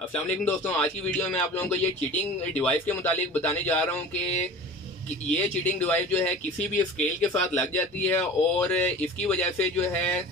असलम दोस्तों, आज की वीडियो में आप लोगों को ये चीटिंग डिवाइस के मुतालिक बताने जा रहा हूँ कि ये चीटिंग डिवाइस जो है किसी भी स्केल के साथ लग जाती है और इसकी वजह से जो है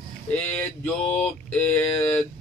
जो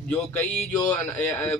जो कई जो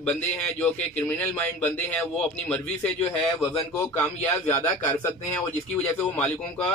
बंदे हैं, जो कि क्रिमिनल माइंड बंदे हैं, वो अपनी मर्ज़ी से जो है वज़न को कम या ज़्यादा कर सकते हैं और जिसकी वजह से वो मालिकों का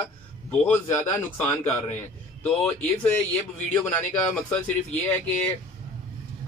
बहुत ज़्यादा नुकसान कर रहे हैं। तो इस, ये वीडियो बनाने का मकसद सिर्फ़ ये है कि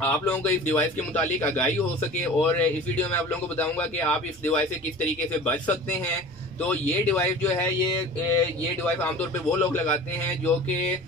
आप लोगों को इस डिवाइस के मुतालिक आगाही हो सके और इस वीडियो में आप लोगों को बताऊँगा कि आप इस डिवाइस से किस तरीके से बच सकते हैं। तो ये डिवाइस जो है, ये ये डिवाइस आमतौर पे वो लोग लगाते हैं जो कि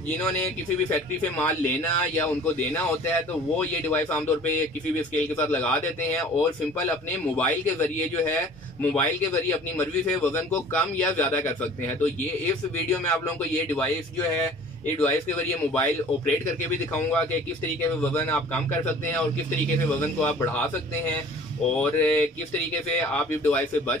जिन्होंने किसी भी फैक्ट्री से माल लेना या उनको देना होता है तो वो ये डिवाइस आमतौर पे किसी भी स्केल के साथ लगा देते हैं और सिंपल अपने मोबाइल के ज़रिए जो है मोबाइल के ज़रिए अपनी मर्ज़ी से वज़न को कम या ज़्यादा कर सकते हैं। तो ये इस वीडियो में आप लोगों को ये डिवाइस जो है ये डिवाइस के ज़रिए मोबाइल ऑपरेट करके भी दिखाऊँगा कि किस तरीके से वज़न आप कम कर सकते हैं और किस तरीके से वज़न को आप बढ़ा सकते हैं और किस तरीके से आप इस डिवाइस से बच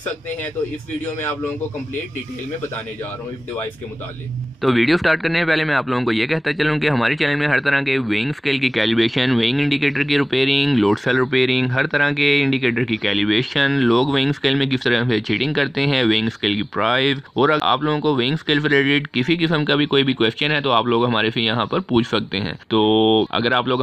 सकते हैं। तो इस वीडियो में आप लोगों को कंप्लीट डिटेल में बताने जा रहा हूँ इस डिवाइस के मुताबिक तो वीडियो स्टार्ट करने से पहले मैं आप लोगों को ये कहता चलूँ कि हमारे चैनल में हर तरह के वेइंग स्केल की कैलिब्रेशन वेइंग इंडिकेटर की रिपेयरिंग लोड सेल रिपेयरिंग हर तरह के इंडिकेटर की कैलिब्रेशन लोग वेइंग स्केल में किस तरह से चीटिंग करते हैं वेइंग स्केल की प्राइस और आप लोगों को वेइंग स्केल से रिलेटेड किसी किस्म का भी कोई भी क्वेश्चन है तो आप लोग हमारे से यहाँ पर पूछ सकते हैं। तो अगर आप लोग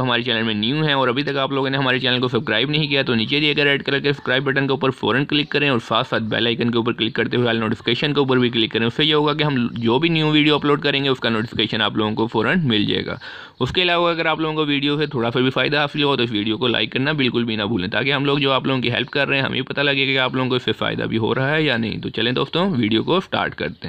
हमारे चैनल में न्यू हैं और अभी तक आप लोगों ने हमारे चैनल को सब्सक्राइब नहीं किया तो नीचे दिए गए रेड कलर के सब्सक्राइब बटन के ऊपर फ़ौरन क्लिक करें और साथ साथ बेल आइकन के ऊपर क्लिक करते हुए नोटिफिकेशन के ऊपर भी क्लिक करें। उससे ये होगा कि हम जो भी न्यू वीडियो अपलोड करेंगे, उसका नोटिफिकेशन आप लोगों को फ़ौरन मिल जाएगा। उसके अलावा अगर आप लोगों को वीडियो से थोड़ा सा भी फ़ायदा हासिल हो तो इस वीडियो को लाइक करना बिल्कुल भी ना भूलें, ताकि हम लोग जो आप लोगों की हेल्प कर रहे हैं, हमें पता लगेगा कि आप लोगों को इससे फ़ायदा भी हो रहा है या नहीं। तो चलें दोस्तों वीडियो को स्टार्ट करते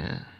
हैं।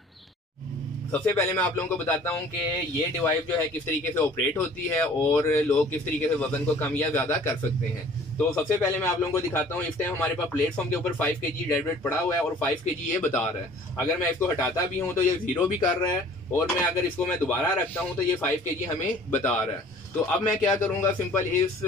सबसे पहले मैं आप लोगों को बताता हूँ कि ये डिवाइस जो है किस तरीके से ऑपरेट होती है और लोग किस तरीके से वज़न को कम या ज़्यादा कर सकते हैं। तो सबसे पहले मैं आप लोगों को दिखाता हूँ इस टाइम हमारे पास प्लेटफॉर्म के ऊपर फाइव के जी डेड वेट पड़ा हुआ है और फाइव के जी ये बता रहा है। अगर मैं इसको हटाता भी हूँ तो ये ज़ीरो भी कर रहा है और मैं अगर इसको मैं दोबारा रखता हूँ तो ये फाइव के जी हमें बता रहा है। तो अब मैं क्या करूँगा सिंपल इस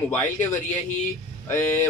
मोबाइल के ज़रिए ही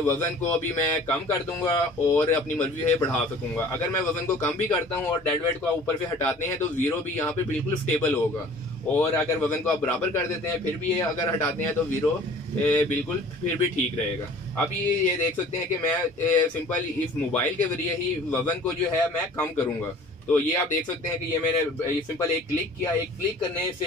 वज़न को अभी मैं कम कर दूँगा और अपनी मर्ज़ी से बढ़ा सकूँगा। अगर मैं वज़न को कम भी करता हूँ और डेड वेट को आप ऊपर से हटाते हैं तो ज़ीरो भी यहाँ पे बिल्कुल स्टेबल होगा। और अगर वज़न को आप बराबर कर देते हैं, फिर भी ये अगर हटाते हैं तो ज़ीरो बिल्कुल फिर भी ठीक रहेगा। अब ये देख सकते हैं कि मैं सिंपल इस मोबाइल के ज़रिए ही वज़न को जो है मैं कम करूँगा। तो ये आप देख सकते हैं कि ये मैंने सिंपल एक क्लिक किया। एक क्लिक करने से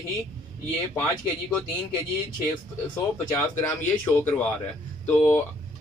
ही ये पाँच के जी को तीन के जी छह सौ पचास ग्राम ये शो करवा रहा है। तो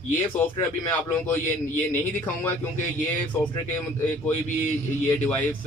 ये सॉफ्टवेयर अभी मैं आप लोगों को ये ये नहीं दिखाऊँगा क्योंकि ये सॉफ्टवेयर के कोई भी ये डिवाइस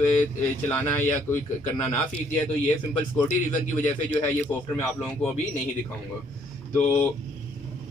चलाना या कोई करना ना सीख जाए तो ये सिंपल सिक्योरिटी रीजन की वजह से जो है ये सॉफ्टवेयर मैं आप लोगों को अभी नहीं दिखाऊँगा। तो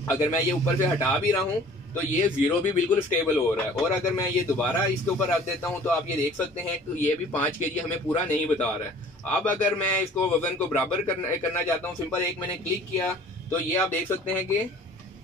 अगर मैं ये ऊपर से हटा भी रहा हूँ तो ये ज़ीरो भी बिल्कुल स्टेबल हो रहा है। और अगर मैं ये दोबारा इसके ऊपर रख देता हूँ तो आप ये देख सकते हैं तो ये भी पाँच के जी हमें पूरा नहीं बता रहा है। अब अगर मैं इसको वज़न को बराबर करना करना चाहता हूँ सिंपल एक मैंने क्लिक किया तो ये आप देख सकते हैं कि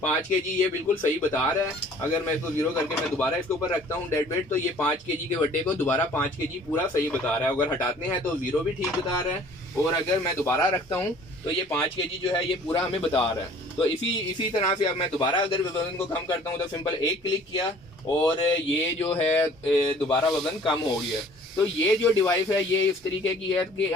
पाँच के जी ये बिल्कुल सही बता रहा है। अगर मैं इसको ज़ीरो करके मैं दोबारा इसके ऊपर रखता हूँ डेड वेट तो ये पाँच के जी के वड्डे को दोबारा पाँच के जी पूरा सही बता रहा है। अगर हटाते हैं तो ज़ीरो भी ठीक बता रहा है और अगर मैं दोबारा रखता हूँ तो ये पाँच के जी जो है ये पूरा हमें बता रहा है। तो इसी इसी तरह से अब मैं दोबारा अगर वज़न को कम करता हूँ तो सिंपल एक क्लिक किया और ये जो है दोबारा वज़न कम हो गया। तो ये जो डिवाइस है, ये इस तरीके की है कि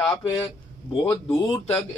आप बहुत दूर तक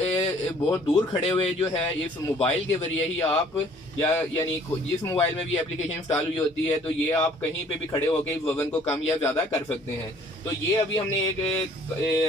बहुत दूर खड़े हुए जो है, इस मोबाइल के ज़रिए ही आप, या, यानी जिस मोबाइल में भी एप्लीकेशन इंस्टॉल हुई होती है तो ये आप कहीं पे भी खड़े होकर वज़न को कम या ज़्यादा कर सकते हैं। तो ये अभी हमने एक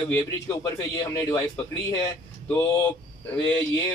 वेब्रिज के ऊपर से ये हमने डिवाइस पकड़ी है। तो ये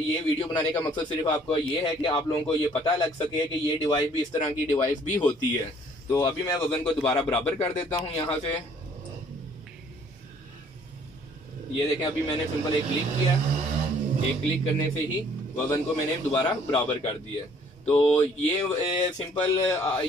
ये वीडियो बनाने का मकसद सिर्फ़ आपको ये है कि आप लोगों को ये पता लग सके कि ये डिवाइस भी इस तरह की डिवाइस भी होती है। तो अभी मैं वज़न को दोबारा बराबर कर देता हूँ यहाँ से। ये देखें अभी मैंने सिंपल एक क्लिक किया एक क्लिक करने से ही वज़न को मैंने दोबारा बराबर कर दिया तो ये ए, सिंपल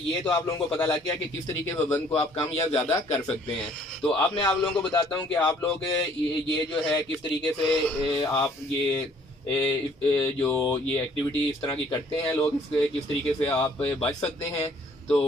ये तो आप लोगों को पता लग गया कि किस तरीके वज़न को आप कम या ज़्यादा कर सकते हैं। तो अब मैं आप लोगों को बताता हूँ कि आप लोग ये, ये जो है किस तरीके से ए, आप ये ए, ए, जो ये एक्टिविटी इस तरह की करते हैं लोग किस तरीके से आप बच सकते हैं। तो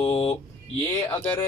ये अगर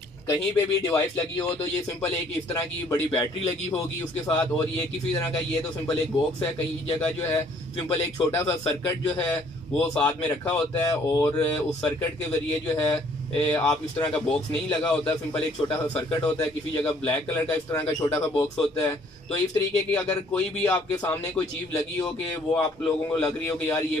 कहीं पे भी डिवाइस लगी हो तो ये सिंपल एक इस तरह की बड़ी बैटरी लगी होगी उसके साथ, और ये किसी तरह का, ये तो सिंपल एक बॉक्स है, कहीं जगह जो है, सिंपल एक छोटा सा सर्किट जो है, वो साथ में रखा होता है, और उस सर्किट के ज़रिए जो है आप इस तरह का बॉक्स नहीं लगा होता, सिंपल एक छोटा सा सर्कट होता है, किसी जगह ब्लैक कलर का इस तरह का छोटा सा बॉक्स होता है। तो इस तरीके की अगर कोई भी आपके सामने कोई चीज़ लगी हो कि वो आप लोगों को लग रही हो कि यार ये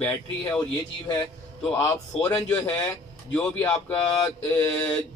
बैटरी है और ये चीज़ है तो आप फ़ौरन जो है जो भी आपका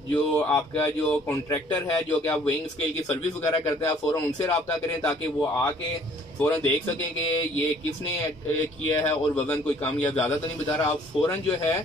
जो आपका जो कॉन्ट्रैक्टर है, जो कि आप वेइंग स्केल की सर्विस वगैरह करते हैं, आप फ़ौरन उनसे रबता करें ताकि वो आके फ़ौरन देख सकें कि ये किसने किया है और वज़न कोई कम या ज़्यादा तो नहीं बता रहा। आप फ़ौरन जो है,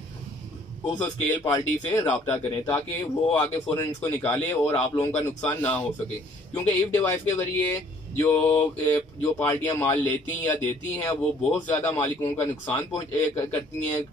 उस स्केल पार्टी से रबता करें ताकि वो आके फ़ौरन इसको निकाले और आप लोगों का नुकसान ना हो सके। क्योंकि इफ़ डिवाइस के ज़रिए जो जो पार्टियाँ माल लेती हैं या देती हैं, वो बहुत ज़्यादा मालिकों का नुकसान करती हैं।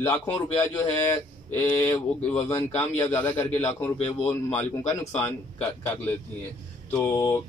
लाखों रुपया जो है ए, वो वज़न कम या ज़्यादा करके लाखों रुपए वो मालिकों का नुकसान कर, कर लेती हैं। तो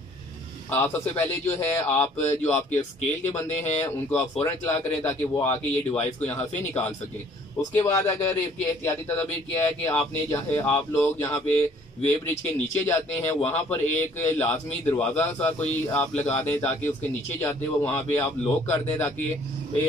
आप सबसे पहले जो है आप जो आपके स्केल के बंदे हैं उनको आप फ़ौरन इतला करें ताकि वो आके ये डिवाइस को यहाँ से निकाल सकें। उसके बाद अगर इसकी एहतियाती तदाबीर किया है कि आपने जहाँ आप लोग जहाँ पे वे ब्रिज के नीचे जाते हैं वहाँ पर एक लाजमी दरवाज़ा सा कोई आप लगा दें ताकि उसके नीचे जाते हुए वहाँ पे आप लॉक कर दें ताकि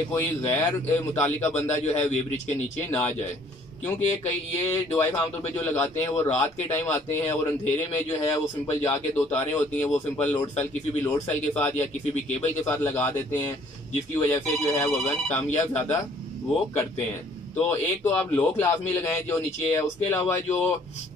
कोई गैर मुताल बंदा जो है वे ब्रिज के नीचे ना जाए। क्योंकि कई, ये डिवाइस आमतौर पे जो लगाते हैं, वो रात के टाइम आते हैं और अंधेरे में जो है, वो सिंपल जाके दो तारें होती हैं, वो सिंपल लोड सेल, किसी भी लोड सेल के साथ या किसी भी केबल के साथ लगा देते हैं, जिसकी वजह से जो है वज़न कम या ज़्यादा वो करते हैं। तो एक तो आप लोक लाजमी लगाएँ जो नीचे है, उसके अलावा जो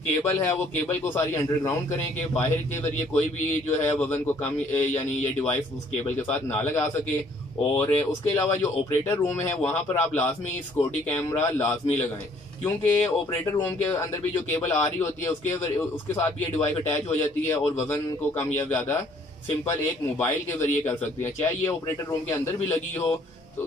केबल है, वो केबल को सारी अंडरग्राउंड करें कि बाहर के ज़रिए कोई भी जो है वज़न को कम यानी ये डिवाइस उस केबल के साथ ना लगा सके। और उसके अलावा जो ऑपरेटर रूम है, वहाँ पर आप लाजमी सिक्योरिटी कैमरा लाजमी लगाएँ। क्योंकि ऑपरेटर रूम के अंदर भी जो केबल आ रही होती है, उसके उसके साथ भी ये डिवाइस अटैच हो जाती है और वज़न को कम या ज़्यादा सिंपल एक मोबाइल के ज़रिए कर सकती है। चाहे ये ऑपरेटर रूम के अंदर भी लगी हो तो,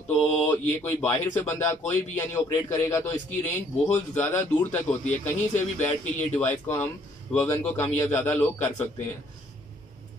तो ये कोई बाहर से बंदा कोई भी यानी ऑपरेट करेगा तो इसकी रेंज बहुत ज़्यादा दूर तक होती है। कहीं से भी बैठ के ये डिवाइस को हम वज़न को कम या ज़्यादा लोग कर सकते हैं।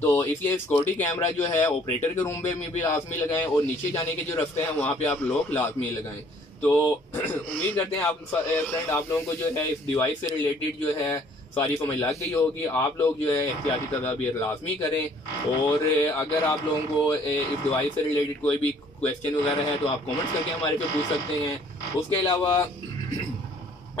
तो इसलिए सिक्योरिटी कैमरा जो है ऑपरेटर के रूम में भी लाजमी लगाएँ और नीचे जाने के जो रस्ते हैं वहाँ पे आप लोग लाजमी लगाएँ। तो उम्मीद करते हैं आप फ्रेंड आप लोगों को जो है इस डिवाइस से रिलेटेड जो है सारी समझ लग गई होगी। आप लोग जो है एहतियाती तदाबीर लाजमी करें और अगर आप लोगों को इस डिवाइस से रिलेटेड कोई भी क्वेश्चन वगैरह है तो आप कमेंट्स करके हमारे पे पूछ सकते हैं। उसके अलावा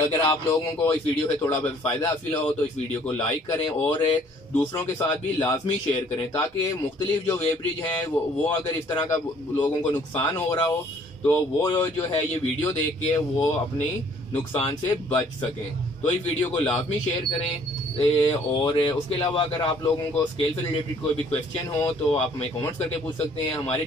अगर आप लोगों को इस वीडियो से थोड़ा बहुत फ़ायदा हासिल हो तो इस वीडियो को लाइक करें और दूसरों के साथ भी लाजमी शेयर करें ताकि मुख्तलिफ़ जो वेब ब्रिज हैं वो, वो अगर इस तरह का लोगों को नुकसान हो रहा हो तो वो जो है ये वीडियो देख के वो अपनी नुकसान से बच सकें। तो इस वीडियो को लाजमी शेयर करें। और उसके अलावा अगर आप लोगों को स्केल से रिलेटेड कोई भी क्वेश्चन हो तो आप हमें कमेंट्स करके पूछ सकते हैं। हमारे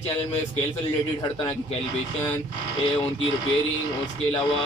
चैनल में स्केल से रिलेटेड हर तरह की कैलिब्रेशन उनकी रिपेयरिंग उसके अलावा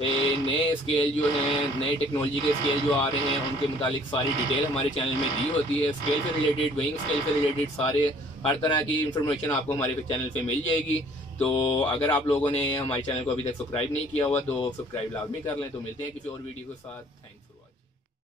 नए स्केल जो हैं, नए टेक्नोलॉजी के स्केल जो आ रहे हैं, उनके मुतालिक सारी डिटेल हमारे चैनल में दी होती है। स्केल से रिलेटेड वेइंग स्केल से रिलेटेड सारे, हर तरह की इन्फॉर्मेशन आपको हमारे चैनल पे मिल जाएगी। तो अगर आप लोगों ने हमारे चैनल को अभी तक सब्सक्राइब नहीं किया हुआ तो सब्सक्राइब लाजमी कर लें। तो मिलते हैं किसी और वीडियो के साथ। वॉचिंग